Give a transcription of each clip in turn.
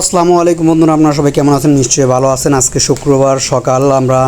আসসালামু আলাইকুম বন্ধুরা, আপনারা সবাই কেমন আছেন? নিশ্চয়ই ভালো আছেন। আজকে শুক্রবার সকাল, আমরা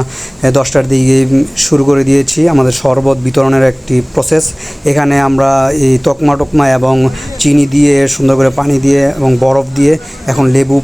দশটার দিকে শুরু করে দিয়েছি আমাদের শরবত বিতরণের একটি প্রসেস এখানে আমরা এই তকমা টকমা এবং চিনি দিয়ে, সুন্দর করে পানি দিয়ে এবং বরফ দিয়ে এখন লেবু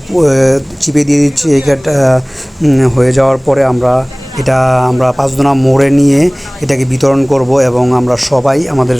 চিপে দিয়ে দিচ্ছি। এইটা হয়ে যাওয়ার পরে আমরা এটা আমরা পাঁচদোনা মোড়ে নিয়ে এটাকে বিতরণ করব এবং আমরা সবাই আমাদের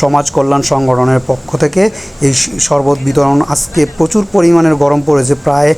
সমাজ কল্যাণ সংগঠনের পক্ষ থেকে এই শরবত বিতরণ আজকে প্রচুর পরিমাণের গরম পড়েছে, প্রায়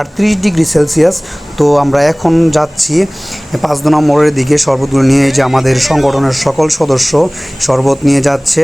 আটত্রিশ ডিগ্রি সেলসিয়াস। তো আমরা এখন যাচ্ছি পাঁচদোনা মোড়ের দিকে শরবতগুলো নিয়ে যে আমাদের সংগঠনের সকল সদস্য শরবত নিয়ে যাচ্ছে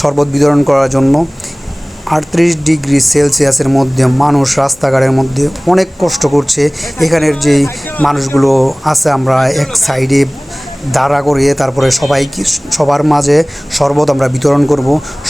শরবত বিতরণ করার জন্য। আটত্রিশ ডিগ্রি সেলসিয়াসের মধ্যে মানুষ রাস্তাঘাটের মধ্যে অনেক কষ্ট করছে। এখানের যেই মানুষগুলো আছে, আমরা এক সাইডে দাঁড়া করিয়ে তারপরে সবাইকে, সবার মাঝে শরবত আমরা বিতরণ করব।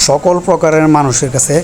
সকল প্রকারের মানুষের কাছে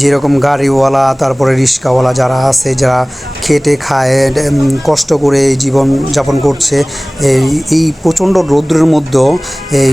যেরকম গাড়িওয়ালা, তারপরে রিক্সাওয়ালা যারা আছে, যারা খেটে খায় কষ্ট করে জীবন যাপন করছে, এই এই প্রচণ্ড রৌদ্রের মধ্যেও এই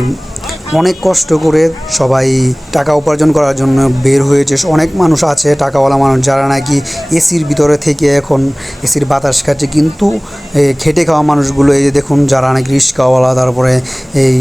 অনেক কষ্ট করে সবাই টাকা উপার্জন করার জন্য বের হয়েছে। অনেক মানুষ আছে, টাকাওয়ালা মানুষ, যারা নাকি এসির ভিতরে থেকে এখন এসির বাতাস খাচ্ছে। কিন্তু খেটে খাওয়া মানুষগুলো, এই যে দেখুন, যারা নাকি রিক্সাওয়ালা তারপরে এই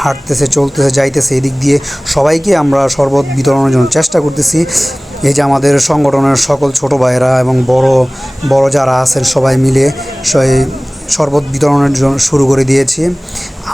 হাঁটতেছে, চলতেছে, যাইতেছে এদিক দিয়ে, সবাইকে আমরা শরবত বিতরণের জন্য চেষ্টা করতেছি। এই যে আমাদের সংগঠনের সকল ছোট ভাইয়েরা এবং বড় বড় যারা আছেন সবাই মিলে শরবত বিতরণের জন্য শুরু করে দিয়েছি।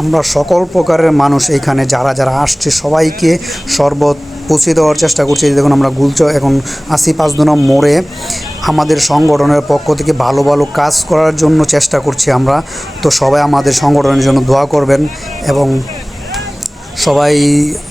আমরা সকল প্রকারের মানুষ এখানে যারা যারা আসছে সবাইকে শরবত পৌঁছে দেওয়ার চেষ্টা করছি। দেখুন আমরা গুলচ এখন আশি পাঁচ দিন মোড়ে। আমাদের সংগঠনের পক্ষ থেকে ভালো ভালো কাজ করার জন্য চেষ্টা করছি আমরা। তো সবাই আমাদের সংগঠনের জন্য দোয়া করবেন এবং সবাই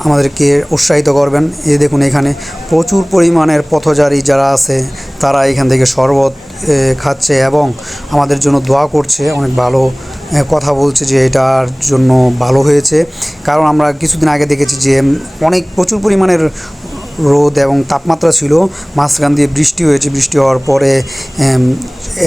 আমাদেরকে উৎসাহিত করবেন। এই দেখুন এখানে প্রচুর পরিমাণের পথচারী যারা আছে, তারা এখান থেকে শরবত খাচ্ছে এবং আমাদের জন্য দোয়া করছে, অনেক ভালো কথা বলছে যে এটার জন্য ভালো হয়েছে। কারণ আমরা কিছুদিন আগে দেখেছি যে অনেক প্রচুর পরিমাণের রোদ এবং তাপমাত্রা ছিল, মাঝখান দিয়ে বৃষ্টি হয়েছে, বৃষ্টি হওয়ার পরে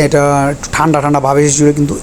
এটা ঠান্ডা ঠান্ডা ভাবে এসেছিল। কিন্তু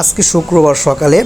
আজকে শুক্রবার সকালে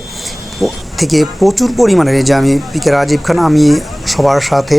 থেকে প্রচুর পরিমাণে, এই যে আমি পিকে রাজীব খান, আমি সবার সাথে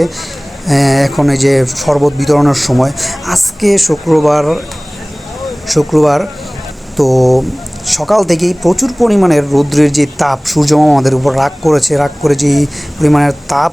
এখন এই যে শরবত বিতরণের সময়, আজকে শুক্রবার শুক্রবার। তো সকাল থেকেই প্রচুর পরিমাণের রৌদ্রের যে তাপ, সূর্যমামা আমাদের উপর রাগ করেছে, রাগ করে যে পরিমাণের তাপ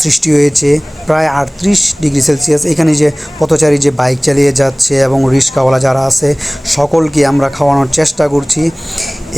সৃষ্টি হয়েছে, প্রায় আটত্রিশ ডিগ্রি সেলসিয়াস। এখানে যে পথচারী যে বাইক চালিয়ে যাচ্ছে এবং রিক্সাওয়ালা যারা আছে, সকলকে আমরা খাওয়ানোর চেষ্টা করছি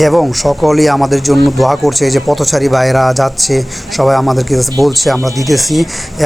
এবং সকলেই আমাদের জন্য দোয়া করছে যে পথচারী ভাইয়েরা যাচ্ছে, সবাই আমাদেরকে বলছে, আমরা দিতেছি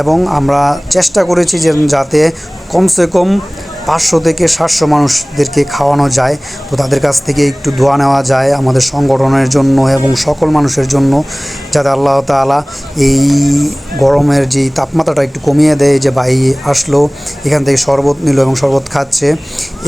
এবং আমরা চেষ্টা করেছি যে যাতে কমসে কম পাঁচশো থেকে সাতশো মানুষদেরকে খাওয়ানো যায়। তো তাদের কাছ থেকে একটু দোয়া নেওয়া যায় আমাদের সংগঠনের জন্য এবং সকল মানুষের জন্য, যাতে আল্লাহ তাআলা এই গরমের যে তাপমাত্রাটা একটু কমিয়ে দেয় যে ভাই আসলো, এখান থেকে শরবত নিল এবং শরবত খাচ্ছে।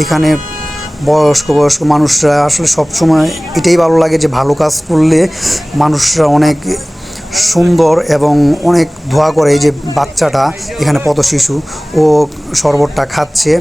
এখানে বয়স্ক বয়স্ক মানুষরা আসলে সবসময় এটাই ভালো লাগে যে ভালো কাজ করলে মানুষরা অনেক সুন্দর এবং অনেক ধোয়া করে এই যে বাচ্চাটা, এখানে পথ শিশু ও শরবতটা খাচ্ছে।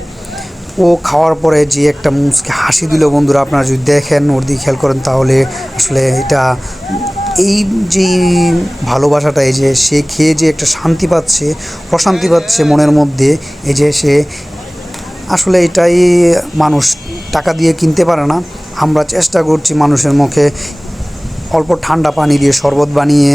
ও খাওয়ার পরে যে একটা মুচকে হাসি দিল, বন্ধুরা, আপনারা যদি দেখেন, ওর দিকে খেয়াল করেন তাহলে আসলে এটা এই যে ভালোবাসাটা, এই যে সে খেয়ে যে একটা শান্তি পাচ্ছে প্রশান্তি পাচ্ছে মনের মধ্যে, এই যে সে আসলে এটাই মানুষ টাকা দিয়ে কিনতে পারে না। আমরা চেষ্টা করছি মানুষের মুখে অল্প ঠান্ডা পানি দিয়ে শরবত বানিয়ে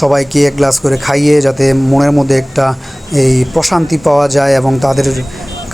সবাইকে এক গ্লাস করে খাইয়ে যাতে মনের মধ্যে একটা এই প্রশান্তি পাওয়া যায় এবং তাদের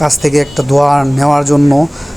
কাছ থেকে একটা দোয়া নেওয়ার জন্য,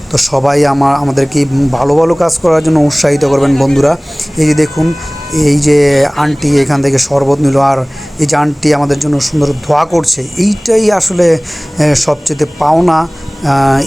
তো সবাই আমার, আমাদেরকে ভালো ভালো কাজ করার জন্য উৎসাহিত করবেন বন্ধুরা। এই যে দেখুন, এই যে আন্টি এখান থেকে শরবত নিল, আর এই যে আন্টি আমাদের জন্য সুন্দর দোয়া করছে, এইটাই আসলে সবচেয়ে পাওনা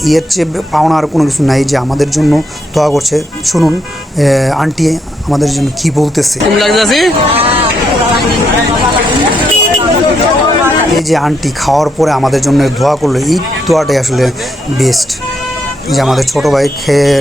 ইয়ের চেয়ে পাওনা আর কোনো কিছু নাই যে আমাদের জন্য দোয়া করছে। শুনুন আন্টি আমাদের জন্য কি বলতেছে। এই যে আন্টি খাওয়ার পরে আমাদের জন্য দোয়া করল, এই দোয়াটাই আসলে বেস্ট যে আমাদের ছোটো ভাই খেয়ে,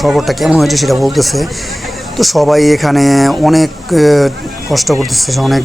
শরবতটা কেমন হয়েছে সেটা বলতেছে। তো সবাই এখানে অনেক কষ্ট করতেছে, অনেক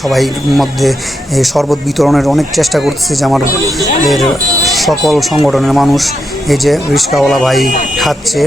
সবাই মধ্যে এই শরবত বিতরণের অনেক চেষ্টা করতেছে যে আমাদের সকল সংগঠনের মানুষ এই যে রিক্সাওয়ালা ভাই খাচ্ছে।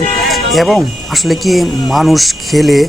এবং আসলে কি মানুষ খেলে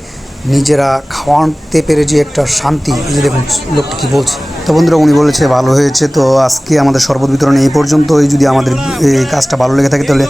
নিজেরা খাওয়াতে পেরে যে একটা শান্তি, এই যে দেখুন, লোকটা কী বলছে। তো বন্ধুরা, উনি বলেছে ভালো হয়েছে। তো আজকে আমাদের শরবত বিতরণ এই পর্যন্তই। যদি আমাদের এই কাজটা ভালো লেগে থাকে, তাহলে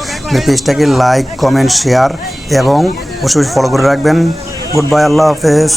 পেজটাকে লাইক কমেন্ট শেয়ার এবং অবশ্যই ফলো করে রাখবেন। গুড বাই আল্লাহ হাফেজ।